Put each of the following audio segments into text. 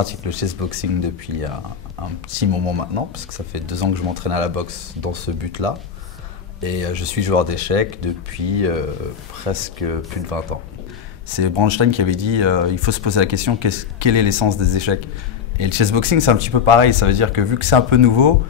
pratique le chessboxing depuis un, petit moment maintenant, parce que ça fait deux ans que je m'entraîne à la boxe dans ce but-là. Et euh, je suis joueur d'échecs depuis euh, presque plus de 20 ans. C'est Bronstein qui avait dit euh, il faut se poser la question quelle est l'essence des échecs? Et le chessboxing, c'est un petit peu pareil. Ça veut dire que vu que c'est un peu nouveau,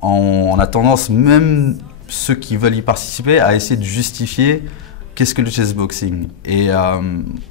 on, a tendance, même ceux qui veulent y participer, à essayer de justifier qu'est-ce que le chessboxing. Et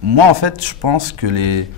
moi, en fait, je pense que les,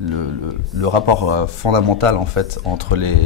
le, rapport euh, fondamental en fait, entre, les,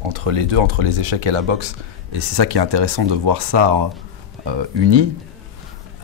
entre les deux, entre les échecs et la boxe, et c'est ça qui est intéressant de voir ça euh, uni,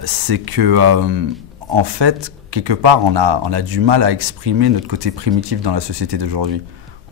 c'est que, euh, en fait, quelque part, on a, on a du mal à exprimer notre côté primitif dans la société d'aujourd'hui.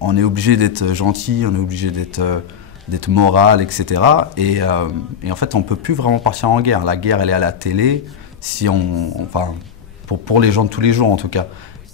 On est obligé d'être gentil, on est obligé d'être moral, etc. Et, euh, et, en fait, on ne peut plus vraiment partir en guerre. La guerre, elle est à la télé, si on, enfin, pour, pour les gens de tous les jours en tout cas.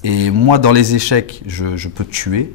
Et moi, dans les échecs, je, je peux tuer,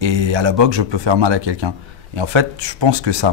et à la boxe, je peux faire mal à quelqu'un. Et en fait, je pense que ça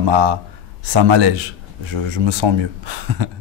m'allège. Je, je me sens mieux.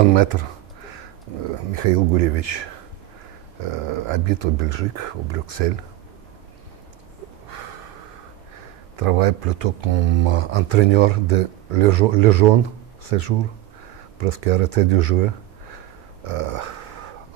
euh, Mikhail Gurevich euh, habite au Belgique, au Bruxelles. Travaille plutôt comme entraîneur de jeunes ces jours, presque arrêté de jouer. Euh,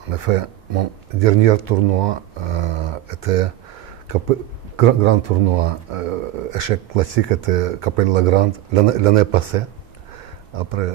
en effet, mon dernier tournoi était grand, tournoi, échec classique était Capelle la Grande l'année passée. Après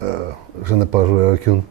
je n'ai pas joué aucun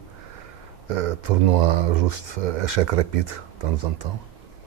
tournoi, juste échec rapide de temps en temps.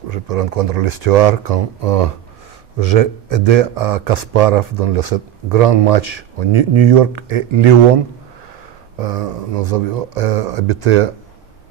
Je peux rencontrer l'histoire quand euh, j'ai aidé à Kasparov dans le grand match au New York et Lyon. Euh, nous avions habité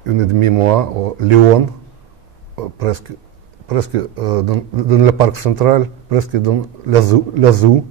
une demi mois au Lyon, presque, presque dans, le parc central, presque dans la zoo, la zoo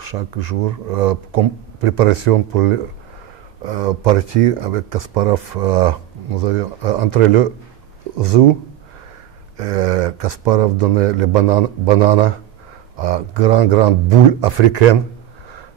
chaque jour, comme préparation pour la euh, partie avec Kasparov. Euh, nous avions euh, entre le zoo, Kasparov donnait les bananes, bananes à grand, grand boule africaine.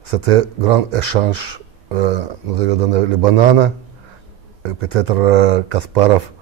C'était grand échange. nous avions donné les bananes. Peut-être Kasparov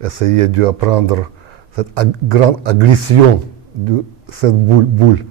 essayait d'apprendre cette ag grande agression de cette boule. boule.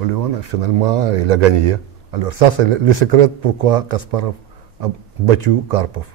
Il a gagné. Alors ça, c'est le secret pourquoi Kasparov a battu Karpov.